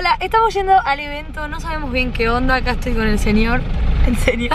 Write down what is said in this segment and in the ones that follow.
Hola, estamos yendo al evento, no sabemos bien qué onda, acá estoy con el señor. ¿En serio?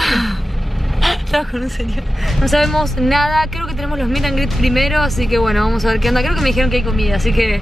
Estamos con un señor. No sabemos nada, creo que tenemos los meet and greet primero, así que bueno, vamos a ver qué onda. Creo que me dijeron que hay comida, así que...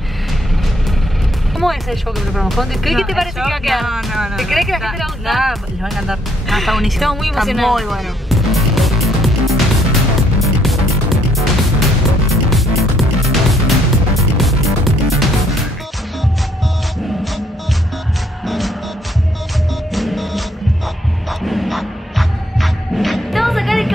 ¿Cómo es el show que preparamos? ¿Qué, ¿Qué No, te parece ¿eso? que va a quedar? No, no, no. ¿Te crees que la no. gente le va a gustar? No, les va a encantar. Ah, está buenísimo. Estamos muy Está emocionados. muy bueno.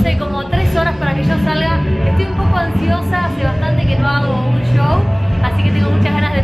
No sé, como tres horas para que yo salga. Estoy un poco ansiosa, hace bastante que no hago un show. Así que tengo muchas ganas de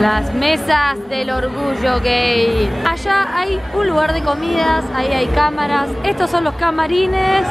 Las mesas del orgullo gay. Allá hay un lugar de comidas, ahí hay cámaras. Estos son los camarines.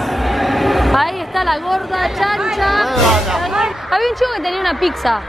Ahí está la gorda chancha. Había un chico que tenía una pizza.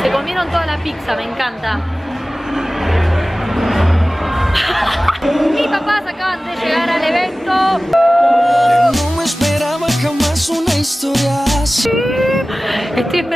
Se comieron toda la pizza, me encanta. Mis papás acaban de llegar al evento.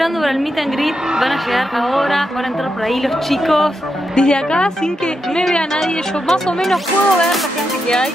Esperando para el meet and greet. Van a llegar ahora, van a entrar por ahí los chicos. Desde acá, sin que me vea nadie, yo más o menos puedo ver la gente que hay.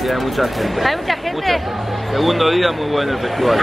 Sí, hay mucha gente. ¿Hay mucha gente? Mucha gente. Segundo día muy bueno el festival.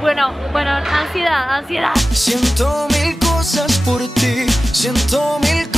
Bueno, bueno, ansiedad, ansiedad. Siento mil cosas por ti, siento mil cosas.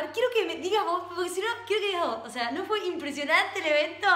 Ver, quiero que me digas vos, porque si no, quiero que digas vos. O sea, ¿no fue impresionante el evento?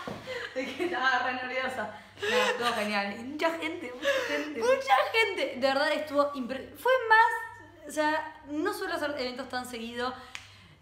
Es que estaba re nerviosa. No, estuvo genial. Y Mucha gente, mucha gente. Mucha gente. De verdad estuvo. Fue más. O sea, no suelo hacer eventos tan seguido.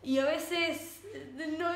Y a veces. No,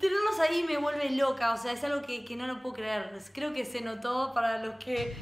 tenerlos ahí me vuelve loca. O sea, es algo que, que no lo puedo creer. Creo que se notó para los que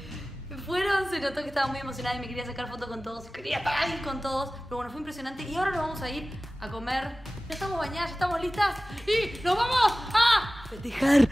fueron. Se notó que estaba muy emocionada y me quería sacar fotos con todos. Quería estar con todos. Pero bueno, fue impresionante. Y ahora nos vamos a ir a comer. Ya estamos bañadas, ya estamos listas. Y nos vamos a festejar.